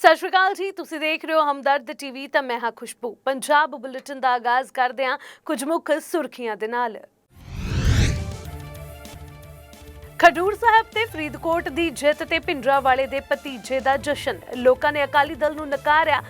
ਸਤਿ ਸ਼੍ਰੀ ਅਕਾਲ ਜੀ, ਤੁਸੀਂ ਦੇਖ ਰਹੇ ਹੋ ਹਮਦਰਦ ਟੀਵੀ, ਤਾਂ ਮੈਂ ਹਾਂ ਖੁਸ਼ਬੂ। ਪੰਜਾਬ ਬੁਲੇਟਿਨ ਦਾ ਆਗਾਜ਼ ਕਰਦੇ ਹਾਂ ਕੁਝ ਮੁੱਖ ਸੁਰਖੀਆਂ ਦੇ ਨਾਲ। ਖਡੂਰ ਸਾਹਿਬ ਤੇ ਫਰੀਦਕੋਟ ਦੀ ਜਿੱਤ ਤੇ ਭਿੰਡਰਾਵਾਲੇ ਦੇ ਭਤੀਜੇ ਦਾ ਜਸ਼ਨ। ਲੋਕਾਂ ਨੇ ਅਕਾਲੀ ਦਲ ਨੂੰ ਨਕਾਰਿਆ।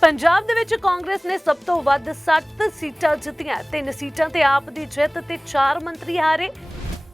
ਪੰਜਾਬ ਦੇ ਵਿੱਚ ਕਾਂਗਰਸ ਨੇ ਸਭ ਤੋਂ ਵੱਧ 7 ਸੀਟਾਂ ਜਿੱਤੀਆਂ। ਤਿੰਨ ਸੀਟਾਂ ਤੇ ਆਪ ਦੀ ਜਿੱਤ ਤੇ 4 ਮੰਤਰੀ ਹਾਰੇ।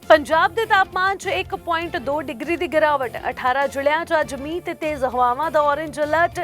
ਪੰਜਾਬ ਦੇ ਤਾਪਮਾਨ 'ਚ 1.2 ਡਿਗਰੀ ਦੀ ਗਿਰਾਵਟ 18 ਜ਼ਿਲ੍ਹਿਆਂ 'ਚ ਅੱਜ ਮੀਂਹ ਤੇ ਤੇਜ਼ ਹਵਾਵਾਂ ਦਾ ਔਰੇਂਜ ਅਲਰਟ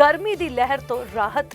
ਗਰਮੀ ਦੀ ਲਹਿਰ ਤੋਂ ਰਾਹਤ।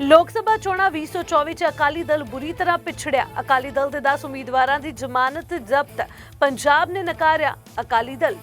ਲੋਕ ਸਭਾ ਚੋਣਾਂ 2024 ਚ ਅਕਾਲੀ ਦਲ ਬੁਰੀ ਤਰ੍ਹਾਂ ਪਿਛੜਿਆ। ਅਕਾਲੀ ਦਲ ਦੇ 10 ਉਮੀਦਵਾਰਾਂ ਦੀ ਜ਼ਮਾਨਤ ਜ਼ਬਤ, ਪੰਜਾਬ ਨੇ ਨਕਾਰਿਆ ਅਕਾਲੀ ਦਲ।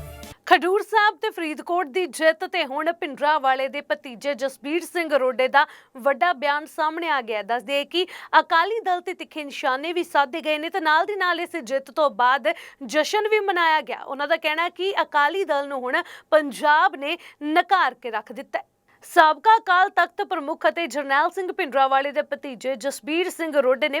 ਖਡੂਰ ਸਾਹਿਬ ਤੇ ਫਰੀਦਕੋਟ ਦੀ ਜਿੱਤ ਤੇ ਹੁਣ ਭਿੰਡਰਾ ਵਾਲੇ ਦੇ ਭਤੀਜੇ ਜਸਬੀਰ ਸਿੰਘ ਰੋਡੇ ਦਾ ਵੱਡਾ ਬਿਆਨ ਸਾਹਮਣੇ ਆ ਗਿਆ ਦੱਸਦੇ ਹੈ ਕਿ ਅਕਾਲੀ ਦਲ ਤੇ ਤਿੱਖੇ ਨਿਸ਼ਾਨੇ ਵੀ ਸਾਧੇ ਗਏ ਨੇ ਤੇ ਨਾਲ ਦੀ ਨਾਲ ਇਸ ਜਿੱਤ ਤੋਂ ਬਾਅਦ ਜਸ਼ਨ ਵੀ ਮਨਾਇਆ ਗਿਆ। ਉਹਨਾਂ ਦਾ ਕਹਿਣਾ ਕਿ ਅਕਾਲੀ ਦਲ ਨੂੰ ਹੁਣ ਪੰਜਾਬ ਨੇ ਨਕਾਰ ਕੇ ਰੱਖ ਦਿੱਤਾ ਸਾਬਕਾ ਅਕਾਲ ਤਖਤ ਪ੍ਰਮੁੱਖ ਅਤੇ ਜਰਨੈਲ ਸਿੰਘ ਭਿੰਡਰਾਵਾਲੇ ਦੇ ਭਤੀਜੇ ਜਸਬੀਰ ਸਿੰਘ ਰੋਡੇ ਨੇ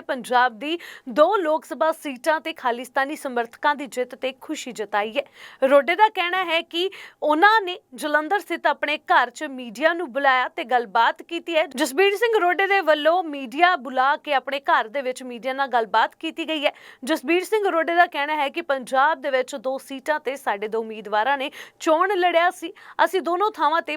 ਪੰਜਾਬ ਦੀ ਦੋ ਲੋਕ ਸਭਾ ਸੀਟਾਂ ਤੇ ਖਾਲਿਸਤਾਨੀ ਸਮਰਥਕਾਂ ਦੀ ਜਿੱਤ ਤੇ ਖੁਸ਼ੀ ਜਤਾਈ ਹੈ। ਰੋਡੇ ਦਾ ਕਹਿਣਾ ਹੈ ਕਿ ਉਹਨਾਂ ਨੇ ਜਲੰਧਰ ਸਥਿਤ ਆਪਣੇ ਘਰ 'ਚ ਮੀਡੀਆ ਨੂੰ ਬੁਲਾਇਆ ਤੇ ਗੱਲਬਾਤ ਕੀਤੀ ਹੈ। ਜਸਬੀਰ ਸਿੰਘ ਰੋਡੇ ਦੇ ਵੱਲੋਂ ਮੀਡੀਆ ਬੁਲਾ ਕੇ ਆਪਣੇ ਘਰ ਦੇ ਵਿੱਚ ਮੀਡੀਆ ਨਾਲ ਗੱਲਬਾਤ ਕੀਤੀ ਗਈ ਹੈ। ਜਸਬੀਰ ਸਿੰਘ ਰੋਡੇ ਦਾ ਕਹਿਣਾ ਹੈ ਕਿ ਪੰਜਾਬ ਦੇ ਵਿੱਚ ਦੋ ਸੀਟਾਂ ਤੇ ਸਾਡੇ ਦੋ ਉਮੀਦਵਾਰਾਂ ਨੇ ਚੋਣ ਲੜਿਆ ਸੀ। ਅਸੀਂ ਦੋਨੋਂ ਥਾਵਾਂ ਤੇ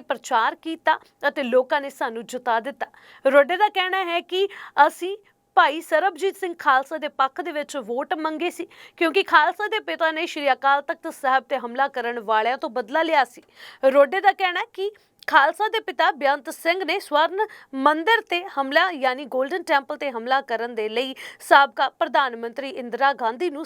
ਪ੍ਰਚਾਰ ਕੀਤਾ ਅਤੇ ਲੋਕਾਂ ਨੇ ਸਾਨੂੰ ਜਿਤਾ ਦਿੱਤਾ। ਰੋਡੇ ਦਾ ਕਹਿਣਾ ਹੈ ਕਿ ਅਸੀਂ ਭਾਈ ਸਰਬਜੀਤ ਸਿੰਘ ਖਾਲਸਾ ਦੇ ਪੱਖ ਦੇ ਵਿੱਚ ਵੋਟ ਮੰਗੇ ਸੀ, ਕਿਉਂਕਿ ਖਾਲਸਾ ਦੇ ਪਿਤਾ ਨੇ ਸ਼੍ਰੀ ਅਕਾਲ ਤਖਤ ਸਾਹਿਬ ਤੇ ਹਮਲਾ ਕਰਨ ਵਾਲਿਆਂ ਤੋਂ ਬਦਲਾ ਲਿਆ ਸੀ। ਰੋਡੇ ਦਾ ਕਹਿਣਾ ਕਿ ਖਾਲਸਾ ਦੇ ਪਿਤਾ ਬੇਅੰਤ ਸਿੰਘ ਨੇ ਸਵਰਨ ਮੰਦਿਰ ਤੇ ਹਮਲਾ, ਯਾਨੀ 골ਡਨ ਟੈਂਪਲ ਤੇ ਹਮਲਾ ਕਰਨ ਦੇ ਲਈ ਸਾਬਕਾ ਪ੍ਰਧਾਨ ਮੰਤਰੀ ਇੰਦਰਾ ਗਾਂਧੀ ਨੂੰ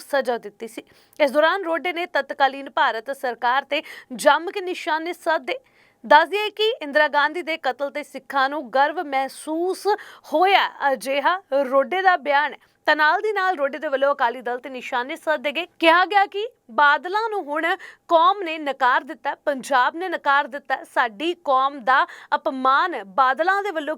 ਸਜ਼ਾ ਦਿੱਤੀ ਸੀ। ਇਸ ਦੌਰਾਨ ਰੋਡੇ ਨੇ ਤਤਕਾਲੀਨ ਭਾਰਤ ਸਰਕਾਰ ਤੇ ਜੰਮ ਕੇ ਨਿਸ਼ਾਨੇ ਸਾਧੇ। ਦੱਸ ਦਈਏ ਕਿ ਇੰਦਰਾ ਗਾਂਧੀ ਦੇ ਕਤਲ ਤੇ ਸਿੱਖਾਂ ਨੂੰ ਗਰਵ ਮਹਿਸੂਸ ਹੋਇਆ। ਅਜਿਹਾ ਰੋਡੇ ਦਾ ਬਿਆਨ ਹੈ ਤਾਂ ਨਾਲ ਦੀ ਨਾਲ ਰੋਡੇ ਦੇ ਵੱਲੋਂ ਅਕਾਲੀ ਦਲ ਤੇ ਨਿਸ਼ਾਨੇ ਸਾਧੇ ਗਏ। ਕਿਹਾ ਗਿਆ ਕਿ ਬਾਦਲਾਂ ਨੂੰ ਹੁਣ ਕੌਮ ਨੇ ਨਕਾਰ ਦਿੱਤਾ, ਪੰਜਾਬ ਨੇ ਨਕਾਰ ਦਿੱਤਾ। ਸਾਡੀ ਕੌਮ ਦਾ ਅਪਮਾਨ ਬਾਦਲਾਂ ਦੇ ਵੱਲੋਂ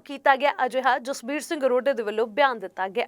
ਕੀਤਾ ਗਿਆ। ਅਜਿਹਾ ਜਸਬੀਰ ਸਿੰਘ ਰੋਡੇ ਦੇ ਵੱਲੋਂ ਬਿਆਨ ਦਿੱਤਾ ਗਿਆ।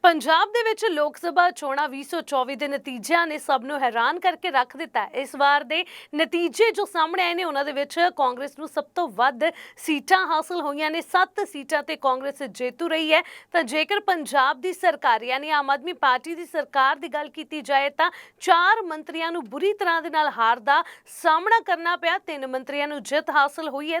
ਪੰਜਾਬ ਦੇ ਵਿੱਚ ਲੋਕ ਸਭਾ ਚੋਣਾਂ 2024 ਦੇ ਨਤੀਜਿਆਂ ਨੇ ਸਭ ਨੂੰ ਹੈਰਾਨ ਕਰਕੇ ਰੱਖ ਦਿੱਤਾ ਇਸ ਵਾਰ ਦੇ ਨਤੀਜੇ ਜੋ ਸਾਹਮਣੇ ਆਏ ਨੇ, ਉਹਨਾਂ ਦੇ ਵਿੱਚ ਕਾਂਗਰਸ ਨੂੰ ਸਭ ਤੋਂ ਵੱਧ ਸੀਟਾਂ ਹਾਸਲ ਹੋਈਆਂ ਨੇ। 7 ਸੀਟਾਂ ਤੇ ਕਾਂਗਰਸ ਜੇਤੂ ਰਹੀ ਹੈ। ਤਾਂ ਜੇਕਰ ਪੰਜਾਬ ਦੀ ਸਰਕਾਰ, ਯਾਨੀ ਆਮ ਆਦਮੀ ਪਾਰਟੀ ਦੀ ਸਰਕਾਰ ਦੀ ਗੱਲ ਕੀਤੀ ਜਾਏ, ਤਾਂ ਚਾਰ ਮੰਤਰੀਆਂ ਨੂੰ ਬੁਰੀ ਤਰ੍ਹਾਂ ਦੇ ਨਾਲ ਹਾਰ ਦਾ ਸਾਹਮਣਾ ਕਰਨਾ ਪਿਆ। ਤਿੰਨ ਮੰਤਰੀਆਂ ਨੂੰ ਜਿੱਤ ਹਾਸਲ ਹੋਈ ਹੈ।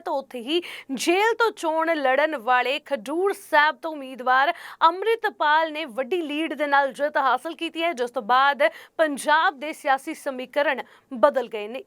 ਤਾਂ ਉੱਥੇ ਹੀ ਜੇਲ੍ਹ ਤੋਂ ਚੋਣ ਲੜਨ ਵਾਲੇ ਖਡੂਰ ਸਾਹਿਬ ਤੋਂ ਉਮੀਦਵਾਰ ਅੰਮ੍ਰਿਤਪਾਲ ਨੇ ਵੱਡੀ ਲੀਡ ਦੇ ਨਾਲ ਜਿੱਤ ਹਾਸਲ ਕੀਤੀ ਹੈ, ਜਿਸ ਤੋਂ ਬਾਅਦ ਪੰਜਾਬ ਦੇ ਸਿਆਸੀ ਸਮੀਕਰਨ ਬਦਲ ਗਏ ਨੇ।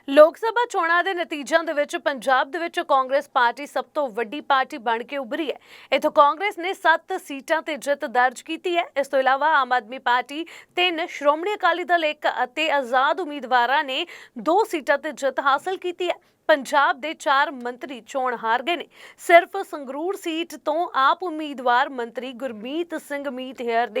ਲੋਕ ਸਭਾ ਚੋਣਾਂ ਦੇ ਨਤੀਜਿਆਂ ਦੇ ਵਿੱਚ ਪੰਜਾਬ ਦੇ ਵਿੱਚ ਕਾਂਗਰਸ ਪਾਰਟੀ ਸਭ ਤੋਂ ਵੱਡੀ ਪਾਰਟੀ ਬਣ ਕੇ ਉਭਰੀ ਹੈ। ਇਥੋਂ ਕਾਂਗਰਸ ਨੇ 7 ਸੀਟਾਂ ਤੇ ਜਿੱਤ ਦਰਜ ਕੀਤੀ ਹੈ। ਇਸ ਤੋਂ ਇਲਾਵਾ ਆਮ ਆਦਮੀ ਪਾਰਟੀ, ਤਿੰਨ ਸ਼੍ਰੋਮਣੀ ਅਕਾਲੀ ਦਲ ਇੱਕ ਅਤੇ ਆਜ਼ਾਦ ਉਮੀਦਵਾਰਾਂ ਨੇ ਦੋ ਸੀਟਾਂ ਤੇ ਜਿੱਤ ਹਾਸਲ ਕੀਤੀ ਹੈ। ਪੰਜਾਬ ਦੇ ਚਾਰ ਮੰਤਰੀ ਚੋਣ ਹਾਰ ਗਏ ਨੇ। ਸਿਰਫ ਸੰਗਰੂਰ ਸੀਟ ਤੋਂ ਆਪ ਉਮੀਦਵਾਰ ਮੰਤਰੀ ਗੁਰਮੀਤ ਸਿੰਘ ਮੀਤ ਹੇਅਰ ਦੇ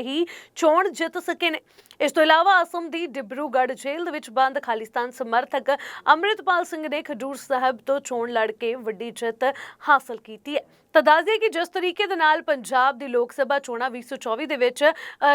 ਹੀ ਚੋਣ ਜਿੱਤ ਸਕੇ ਨੇ। ਇਸ ਤੋਂ ਇਲਾਵਾ ਅਸਮ ਦੀ ਡਿਬਰੂਗੜ੍ਹ ਜੇਲ੍ਹ ਦੇ ਵਿੱਚ ਬੰਦ ਖਾਲਿਸਤਾਨ ਸਮਰਥਕ ਅੰਮ੍ਰਿਤਪਾਲ ਸਿੰਘ ਨੇ ਖਡੂਰ ਸਾਹਿਬ ਤੋਂ ਚੋਣ ਲੜ ਕੇ ਵੱਡੀ ਜਿੱਤ ਹਾਸਲ ਕੀਤੀ ਹੈ। ਤਾਂ ਦੱਸ ਦਈਏ ਕਿ ਜਿਸ ਤਰੀਕੇ ਦੇ ਨਾਲ ਪੰਜਾਬ ਦੀ ਲੋਕ ਸਭਾ ਚੋਣਾਂ 2024 ਦੇ ਵਿੱਚ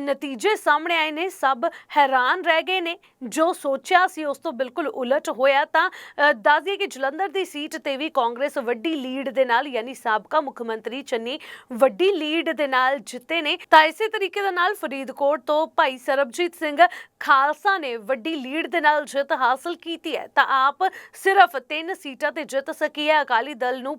ਨਤੀਜੇ ਸਾਹਮਣੇ ਆਏ ਨੇ ਸਭ ਹੈਰਾਨ ਰਹਿ ਗਏ ਨੇ। ਜੋ ਸੋਚਿਆ ਸੀ ਉਸ ਤੋਂ ਬਿਲਕੁਲ ਉਲਟ ਹੋਇਆ ਤਾਂ ਅ, ਦੱਸ ਦਈਏ ਕਿ ਜਲੰਧਰ ਦੀ ਸੀਟ ਤੇ ਵੀ ਕਾਂਗਰਸ ਵੱਡੀ ਲੀਡ ਦੇ ਨਾਲ, ਯਾਨੀ ਸਾਬਕਾ ਮੁੱਖ ਮੰਤਰੀ ਚੰਨੀ ਵੱਡੀ ਲੀਡ ਦੇ ਨਾਲ ਜਿੱਤੇ ਨੇ। ਤਾਂ ਇਸੇ ਤਰੀਕੇ ਦੇ ਨਾਲ ਫਰੀਦਕੋਟ ਤੋਂ ਭਾਈ ਸਰਬਜੀਤ ਸਿੰਘ ਖਾਲਸਾ ਨੇ ਵੱਡੀ ਲੀਡ ਦੇ ਨਾਲ ਜਿੱਤ ਹਾਸਲ ਕੀਤੀ ਹੈ। ਤਾਂ ਆਪ ਸਿਰਫ ਤਿੰਨ ਸੀਟਾਂ ਤੇ ਜਿੱਤ ਸਕੀ ਹੈ। ਅਕਾਲੀ ਦਲ ਨੂੰ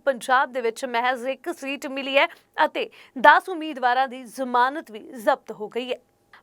ਪੰਜਾਬ ਦੇ ਵਿੱਚ ਮਹਿਜ਼ ਇੱਕ ਸੀਟ ਮਿਲੀ ਹੈ ਅਤੇ 10 ਉਮੀਦਵਾਰਾਂ ਦੀ ਜ਼ਮਾਨਤ ਵੀ ਜ਼ਬਤ ਹੋ ਗਈ ਹੈ।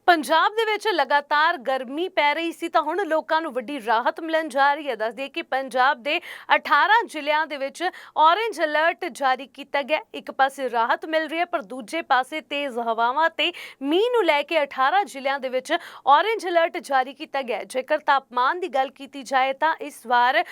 ਪੰਜਾਬ ਦੇ ਵਿੱਚ ਲਗਾਤਾਰ ਗਰਮੀ ਪੈ ਰਹੀ ਸੀ ਤਾਂ ਹੁਣ ਲੋਕਾਂ ਨੂੰ ਵੱਡੀ ਰਾਹਤ ਮਿਲਣ ਜਾ ਰਹੀ ਹੈ। ਦੱਸ ਦਈਏ ਕਿ ਪੰਜਾਬ ਦੇ 18 ਜ਼ਿਲ੍ਹਿਆਂ ਦੇ ਵਿੱਚ ਔਰੇਂਜ ਅਲਰਟ ਜਾਰੀ ਕੀਤਾ ਗਿਆ। ਇੱਕ ਪਾਸੇ ਰਾਹਤ ਮਿਲ ਰਹੀ ਹੈ ਪਰ ਦੂਜੇ ਪਾਸੇ ਤੇਜ਼ ਹਵਾਵਾਂ ਤੇ ਮੀਂਹ ਨੂੰ ਲੈ ਕੇ 18 ਜ਼ਿਲ੍ਹਿਆਂ ਦੇ ਵਿੱਚ ਔਰੇਂਜ ਅਲਰਟ ਜਾਰੀ ਕੀਤਾ ਗਿਆ। ਜੇਕਰ ਤਾਪਮਾਨ ਦੀ ਗੱਲ ਕੀਤੀ ਜਾਏ ਤਾਂ ਇਸ ਵਾਰ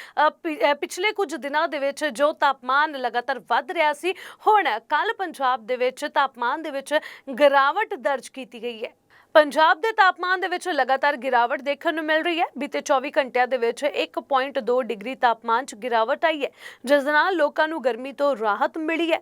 ਪਿਛਲੇ ਕੁਝ ਦਿਨਾਂ ਦੇ ਵਿੱਚ ਜੋ ਤਾਪਮਾਨ ਲਗਾਤਾਰ ਵੱਧ ਰਿਹਾ ਸੀ, ਹੁਣ ਕੱਲ ਪੰਜਾਬ ਦੇ ਵਿੱਚ ਤਾਪਮਾਨ ਦੇ ਵਿੱਚ ਗਿਰਾਵਟ ਦਰਜ ਕੀਤੀ ਗਈ ਹੈ। ਪੰਜਾਬ ਦੇ ਤਾਪਮਾਨ ਦੇ ਵਿੱਚ ਲਗਾਤਾਰ ਗਿਰਾਵਟ ਦੇਖਣ ਨੂੰ ਮਿਲ ਰਹੀ ਹੈ। ਬੀਤੇ 24 ਘੰਟਿਆਂ ਦੇ ਵਿੱਚ 1.2 ਡਿਗਰੀ ਤਾਪਮਾਨ 'ਚ ਗਿਰਾਵਟ ਆਈ ਹੈ, ਜਿਸ ਨਾਲ ਲੋਕਾਂ ਨੂੰ ਗਰਮੀ ਤੋਂ ਰਾਹਤ ਮਿਲੀ ਹੈ।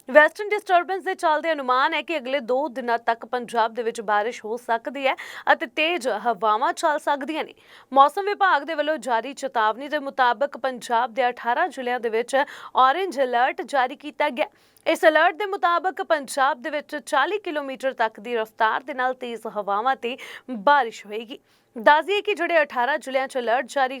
ਵੈਸਟਰਨ ਡਿਸਟਰਬੈਂਸ ਦੇ ਚੱਲਦੇ ਅਨੁਮਾਨ ਹੈ ਕਿ ਅਗਲੇ 2 ਦਿਨਾਂ ਤੱਕ ਪੰਜਾਬ ਦੇ ਵਿੱਚ ਬਾਰਿਸ਼ ਹੋ ਸਕਦੀ ਹੈ ਅਤੇ ਤੇਜ਼ ਹਵਾਵਾਂ ਚੱਲ ਸਕਦੀਆਂ ਨੇ। ਮੌਸਮ ਵਿਭਾਗ ਦੇ ਵੱਲੋਂ ਜਾਰੀ ਚੇਤਾਵਨੀ ਦੇ ਮੁਤਾਬਕ ਪੰਜਾਬ ਦੇ 18 ਜ਼ਿਲ੍ਹਿਆਂ ਦੇ ਵਿੱਚ ਔਰੇਂਜ ਅਲਰਟ ਜਾਰੀ ਕੀਤਾ ਗਿਆ। ਇਸ ਅਲਰਟ ਦੇ ਮੁਤਾਬਕ ਪੰਜਾਬ ਦੇ ਵਿੱਚ 40 ਕਿਲੋਮੀਟਰ ਤੱਕ ਦੀ ਰਫ਼ਤਾਰ ਦੇ ਨਾਲ ਤੇਜ਼ ਹਵਾਵਾਂ ਤੇ ਬਾਰਿਸ਼ ਹੋਏਗੀ। ਦੱਸ ਕਿ ਜਿਹੜੇ 18 ਜ਼ਿਲ੍ਹਿਆਂ 'ਚ ਅਲਰਟ ਜਾਰੀ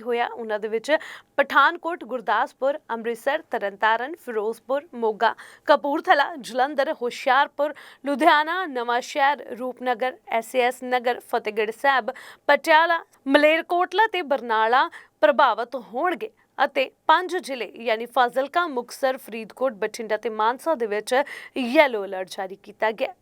ਹੋਇਆ, ਉਹਨਾਂ ਦੇ ਵਿੱਚ ਪਠਾਨਕੋਟ, ਗੁਰਦਾਸਪੁਰ, ਅੰਮ੍ਰਿਤਸਰ, ਤਰਨਤਾਰਨ, ਫਿਰੋਜ਼ਪੁਰ, ਮੋਗਾ, ਕਪੂਰਥਲਾ, ਜਲੰਧਰ, ਹੁਸ਼ਿਆਰਪੁਰ, ਲੁਧਿਆਣਾ, ਨਵਾਂਸ਼ਹਿਰ, ਰੂਪਨਗਰ ਐਸਐਸ ਨਗਰ, ਫਤਿਹਗੜ੍ਹ ਸਾਹਿਬ, ਪਟਿਆਲਾ, ਮਲੇਰਕੋਟਲਾ ਤੇ ਬਰਨਾਲਾ ਪ੍ਰਭਾਵਿਤ ਹੋਣਗੇ। ਅਤੇ ਪੰਜ ਜ਼ਿਲ੍ਹੇ, ਯਾਨੀ ਫਾਜ਼ਿਲਕਾ ਮੁਕਸਰ ਫਰੀਦਕੋਟ, ਬਠਿੰਡਾ ਤੇ ਮਾਨਸਾ ਦੇ ਵਿੱਚ ਯੈਲੋ ਅਲਰਟ ਜਾਰੀ ਕੀਤਾ ਗਿਆ।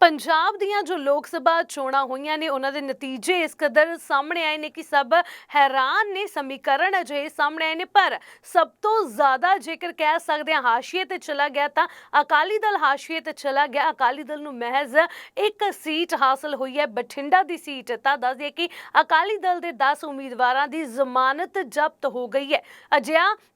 ਪੰਜਾਬ ਦੀਆਂ ਜੋ ਲੋਕ ਸਭਾ ਚੋਣਾਂ ਹੋਈਆਂ ਨੇ, ਉਹਨਾਂ ਦੇ ਨਤੀਜੇ ਇਸ ਕਦਰ ਸਾਹਮਣੇ ਆਏ ਨੇ ਕਿ ਸਭ ਹੈਰਾਨ ਨੇ, ਸਮੀਕਰਨ ਅਜਿਹੇ ਸਾਹਮਣੇ ਆਏ ਨੇ, ਪਰ ਸਭ ਤੋਂ ਜ਼ਿਆਦਾ ਜੇਕਰ ਕਹਿ ਸਕਦੇ ਹਾਂ ਹਾਸ਼ੀਏ ਤੇ ਚਲਾ ਗਿਆ ਤਾਂ ਅਕਾਲੀ ਦਲ ਹਾਸ਼ੀਏ ਤੇ ਚਲਾ ਗਿਆ। ਅਕਾਲੀ ਦਲ ਨੂੰ ਮਹਿਜ਼ ਇੱਕ ਸੀਟ ਹਾਸਲ ਹੋਈ ਹੈ, ਬਠਿੰਡਾ ਦੀ ਸੀਟ। ਤਾਂ ਦੱਸ ਦਈਏ ਕਿ ਅਕਾਲੀ ਦਲ ਦੇ 10 ਉਮੀਦਵਾਰਾਂ ਦੀ ਜ਼ਮਾਨਤ ਜ਼ਬਤ ਹੋ ਗਈ ਹੈ। ਅਜਿਹਾ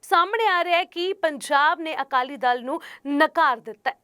ਸਾਹਮਣੇ ਆ ਰਿਹਾ ਹੈ ਕਿ ਪੰਜਾਬ ਨੇ ਅਕਾਲੀ ਦਲ ਨੂੰ ਨਕਾਰ ਦਿੱਤਾ ਹੈ।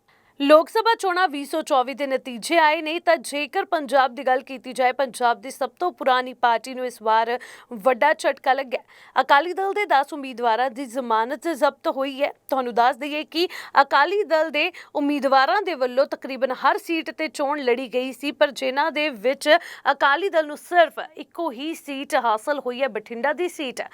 ਲੋਕ ਸਭਾ ਚੋਣਾਂ 2024 ਦੇ ਨਤੀਜੇ ਆਏ ਨੇ, ਤਾਂ ਜੇਕਰ ਪੰਜਾਬ ਦੀ ਗੱਲ ਕੀਤੀ ਜਾਏ, ਪੰਜਾਬ ਦੀ ਸਭ ਤੋਂ ਪੁਰਾਣੀ ਪਾਰਟੀ ਨੂੰ ਇਸ ਵਾਰ ਵੱਡਾ ਝਟਕਾ ਲੱਗਿਆ। ਅਕਾਲੀ ਦਲ ਦੇ 10 ਉਮੀਦਵਾਰਾਂ ਦੀ ਜ਼ਮਾਨਤ ਜ਼ਬਤ ਹੋਈ ਹੈ। ਤੁਹਾਨੂੰ ਦੱਸ ਦਈਏ ਕਿ ਅਕਾਲੀ ਦਲ ਦੇ ਉਮੀਦਵਾਰਾਂ ਦੇ ਵੱਲੋਂ ਤਕਰੀਬਨ ਹਰ ਸੀਟ ਤੇ ਚੋਣ ਲੜੀ ਗਈ ਸੀ, ਪਰ ਜਿਨ੍ਹਾਂ ਦੇ ਵਿੱਚ ਅਕਾਲੀ ਦਲ ਨੂੰ ਸਿਰਫ ਇੱਕੋ ਹੀ ਸੀਟ ਹਾਸਲ ਹੋਈ ਹੈ, ਬਠਿੰਡਾ ਦੀ ਸੀਟ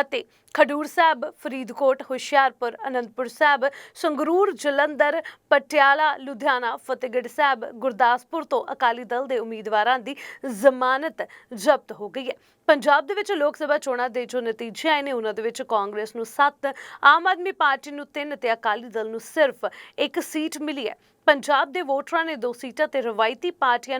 ਅਤੇ ਖਡੂਰ ਸਾਹਿਬ, ਫਰੀਦਕੋਟ, ਹੁਸ਼ਿਆਰਪੁਰ, ਅਨੰਦਪੁਰ ਸਾਹਿਬ, ਸੰਗਰੂਰ, ਜਲੰਧਰ, ਪਟਿਆਲਾ ਲੁਧਿਆਣਾ, ਫਤਿਹਗੜ੍ਹ ਸਾਹਿਬ, ਗੁਰਦਾਸਪੁਰ ਤੋਂ ਅਕਾਲੀ ਦਲ ਦੇ ਉਮੀਦਵਾਰਾਂ ਦੀ ਜ਼ਮਾਨਤ ਜ਼ਬਤ ਹੋ ਗਈ ਹੈ। ਪੰਜਾਬ ਦੇ ਵਿੱਚ ਲੋਕ ਸਭਾ ਚੋਣਾਂ ਦੇ ਜੋ ਨਤੀਜੇ ਆਏ ਨੇ, ਉਹਨਾਂ ਦੇ ਵਿੱਚ ਕਾਂਗਰਸ ਨੂੰ 7 ਆਮ ਆਦਮੀ ਪਾਰਟੀ ਨੂੰ 3 ਤੇ ਅਕਾਲੀ ਦਲ ਨੂੰ ਸਿਰਫ ਇੱਕ ਸੀਟ ਮਿਲੀ ਹੈ। ਪੰਜਾਬ ਦੇ ਵੋਟਰਾਂ ਨੇ ਦੋ ਸੀਟਾਂ ਤੇ ਰਵਾਇਤੀ ਪਾਰਟੀਆਂ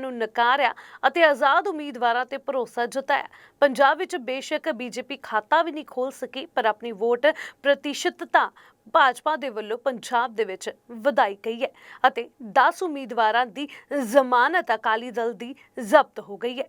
ਨੂੰ ਨਕਾਰਿਆ ਅਤੇ ਆਜ਼ਾਦ ਉਮੀਦਵਾਰਾਂ ਤੇ ਭਰੋਸਾ ਜਤਾਇਆ। ਪੰਜਾਬ ਵਿੱਚ ਬੇਸ਼ੱਕ ਬੀਜੇਪੀ ਖਾਤਾ ਵੀ ਨਹੀਂ ਖੋਲ ਸਕੀ, ਪਰ ਆਪਣੀ ਵੋਟ ਪ੍ਰਤੀਸ਼ਤਤਾ ਭਾਜਪਾ ਦੇ ਵੱਲੋਂ ਪੰਜਾਬ ਦੇ ਵਿੱਚ ਵਧਾਈ ਗਈ ਹੈ ਅਤੇ 10 ਉਮੀਦਵਾਰਾਂ ਦੀ ਜ਼ਮਾਨਤ ਅਕਾਲੀ ਦਲ ਦੀ ਜ਼ਬਤ ਹੋ ਗਈ ਹੈ।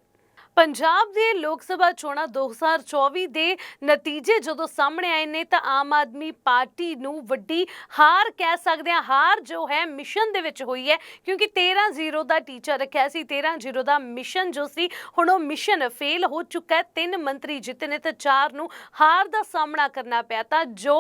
ਪੰਜਾਬ ਦੇ ਲੋਕ ਸਭਾ ਚੋਣਾਂ 2024 ਦੇ ਨਤੀਜੇ ਜਦੋਂ ਸਾਹਮਣੇ ਆਏ ਨੇ ਤਾਂ ਆਮ ਆਦਮੀ ਪਾਰਟੀ ਨੂੰ ਵੱਡੀ ਹਾਰ ਕਹਿ ਸਕਦੇ ਹਾਂ। ਹਾਰ ਜੋ ਹੈ ਮਿਸ਼ਨ ਦੇ ਵਿੱਚ ਹੋਈ ਹੈ ਕਿਉਂਕਿ 13-0 ਦਾ ਟੀਚਰ ਰੱਖਿਆ ਸੀ। 13-0 ਦਾ ਮਿਸ਼ਨ ਜੋ ਸੀ, ਹੁਣ ਉਹ ਮਿਸ਼ਨ ਫੇਲ ਹੋ ਚੁੱਕਾ ਹੈ। ਤਿੰਨ ਮੰਤਰੀ ਜਿੱਤੇ ਨੇ ਤੇ ਚਾਰ ਨੂੰ ਹਾਰ ਦਾ ਸਾਹਮਣਾ ਕਰਨਾ ਪਿਆ ਤਾਂ ਜੋ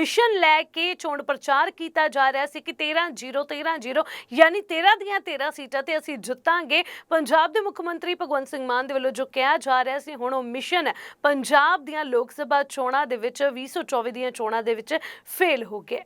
ਮਿਸ਼ਨ ਲੈ ਕੇ ਚੋਣ ਪ੍ਰਚਾਰ ਕੀਤਾ ਜਾ ਰਿਹਾ ਸੀ ਕਿ 13-0 13-0 ਯਾਨੀ 13 ਦੀਆਂ 13 ਸੀਟਾਂ ਤੇ ਅਸੀਂ ਜਿੱਤਾਂਗੇ। ਪੰਜਾਬ ਦੇ ਮੁੱਖ ਮੰਤਰੀ ਭਗਵੰਤ ਸਿੰਘ ਮਾਨ ਦੇ ਵੱਲੋਂ ਜੋ ਕਿਹਾ ਜਾ ਰਿਹਾ ਸੀ, ਹੁਣ ਉਹ ਮਿਸ਼ਨ ਪੰਜਾਬ ਦੀਆਂ ਲੋਕ ਸਭਾ ਚੋਣਾਂ ਦੇ ਵਿੱਚ 2024 ਦੀਆਂ ਚੋਣਾਂ ਦੇ ਵਿੱਚ ਫੇਲ ਹੋ ਗਿਆ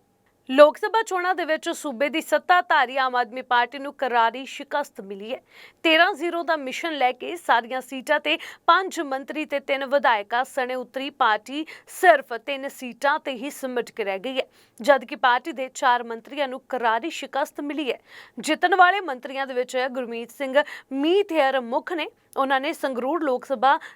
ਲੋਕ ਸਭਾ ਚੋਣਾਂ ਦੇ ਵਿੱਚ ਸੂਬੇ ਦੀ ਸੱਤਾਧਾਰੀ ਆਮ ਆਦਮੀ ਪਾਰਟੀ ਨੂੰ ਕਰਾਰੀ ਸ਼ਿਕਸਤ ਮਿਲੀ ਹੈ। 13-0 ਦਾ ਮਿਸ਼ਨ ਲੈ ਕੇ ਸਾਰੀਆਂ ਸੀਟਾਂ ਤੇ ਪੰਜ ਮੰਤਰੀ ਤੇ ਤਿੰਨ ਵਿਧਾਇਕਾਂ ਸਣੇ ਉਤਰੀ ਪਾਰਟੀ ਸਿਰਫ ਤਿੰਨ ਸੀਟਾਂ ਤੇ ਹੀ ਸਿਮਟ ਕੇ ਰਹਿ ਗਈ ਹੈ। ਜਦਕਿ ਪਾਰਟੀ ਦੇ ਚਾਰ ਮੰਤਰੀਆਂ ਨੂੰ ਕਰਾਰੀ ਸ਼ਿਕਸਤ ਮਿਲੀ ਹੈ। ਜਿੱਤਣ ਵਾਲੇ ਮੰਤਰੀਆਂ ਦੇ ਵਿੱਚ ਗੁਰਮੀਤ ਸਿੰਘ ਮੀਥੇਰ ਮੁੱਖ ਨੇ। ਉਹਨਾਂ ਨੇ ਸੰਗਰੂਰ ਲੋਕ ਸਭਾ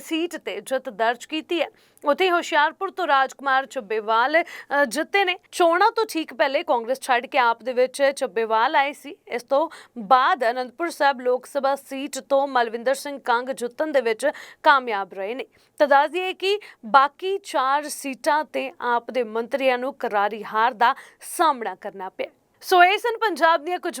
ਸੀਟ ਤੇ ਜਿੱਤ ਦਰਜ ਕੀਤੀ ਹੈ। ਉਥੇ ਹੁਸ਼ਿਆਰਪੁਰ ਤੋਂ ਰਾਜਕੁਮਾਰ ਚੱਬੇਵਾਲ ਜਿੱਤੇ ਨੇ। ਚੋਣਾਂ ਤੋਂ ਠੀਕ ਪਹਿਲੇ ਕਾਂਗਰਸ ਛੱਡ ਕੇ ਆਪ ਦੇ ਵਿੱਚ ਚੱਬੇਵਾਲ ਆਏ ਸੀ। ਇਸ ਤੋਂ ਬਾਅਦ ਅਨੰਦਪੁਰ ਸਾਹਿਬ ਲੋਕ ਸਭਾ ਸੀਟ ਤੋਂ ਮਲਵਿੰਦਰ ਸਿੰਘ ਕੰਗ ਜਿੱਤਣ ਦੇ ਵਿੱਚ ਕਾਮਯਾਬ ਰਹੇ ਨੇ। ਤਾਂ ਦੱਸ ਕਿ ਬਾਕੀ ਚਾਰ ਸੀਟਾਂ ਤੇ ਆਪ ਦੇ ਮੰਤਰੀਆਂ ਨੂੰ ਕਰਾਰੀ ਹਾਰ ਦਾ ਸਾਹਮਣਾ ਕਰਨਾ ਪਿਆ। ਸੋ ਇਹ ਸਨ ਪੰਜਾਬ ਦੀਆਂ ਕੁਝ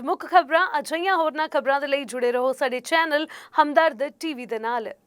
ਮੁੱਖ ਖਬਰਾਂ, ਅਜਿਹੀਆਂ ਹੋਰਨਾਂ ਖਬਰਾਂ ਦੇ ਲਈ ਜੁੜੇ ਰਹੋ ਸਾਡੇ ਚੈਨਲ ਹਮਦਰਦ ਟੀਵੀ ਦੇ ਨਾਲ।